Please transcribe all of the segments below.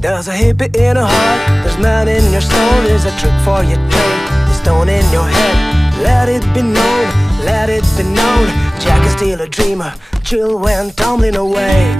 There's a hippie in a heart, there's man in your soul, there's a trick for your trade, the stone in your head. Let it be known, let it be known. Jack is still a dreamer, chill when tumbling away.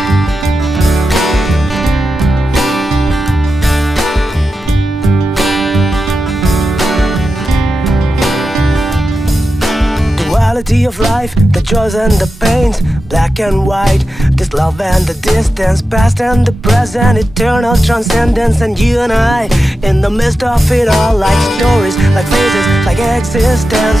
Of life, the joys and the pains, black and white, this love and the distance, past and the present, eternal transcendence, and you and I in the midst of it all, like stories, like phases, like existence,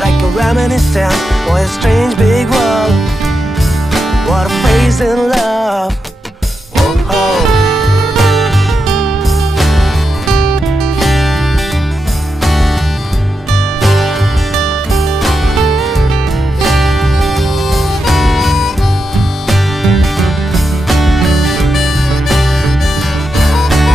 like a reminiscence, or a strange big world.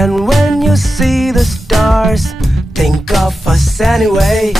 And when you see the stars, think of us anyway.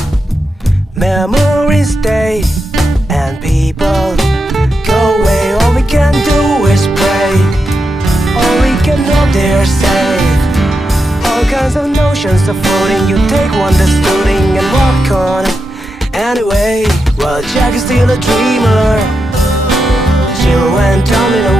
Memories stay, and people go away. All we can do is pray. All we can hope they're safe. All kinds of notions of floating. You take one that's floating and walk on. Anyway, well, Jack is still a dreamer. Chill when tumbling away. Jack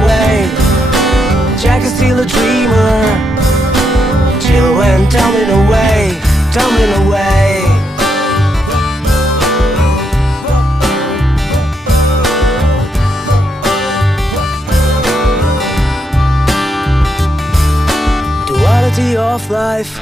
of life,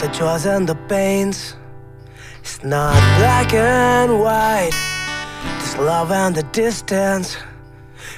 the joys and the pains. It's not black and white, this love and the distance.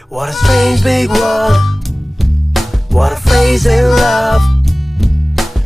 What a strange big world, what a phrase in love.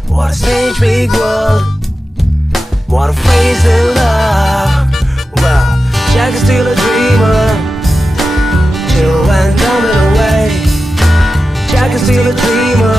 What a strange big world, what a phrase in love. Well, Jack is still a dreamer, chill and coming away. Jack is still a dreamer.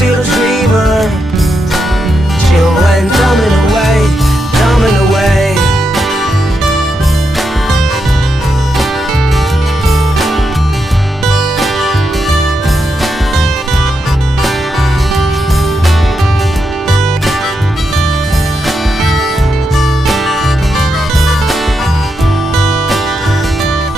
still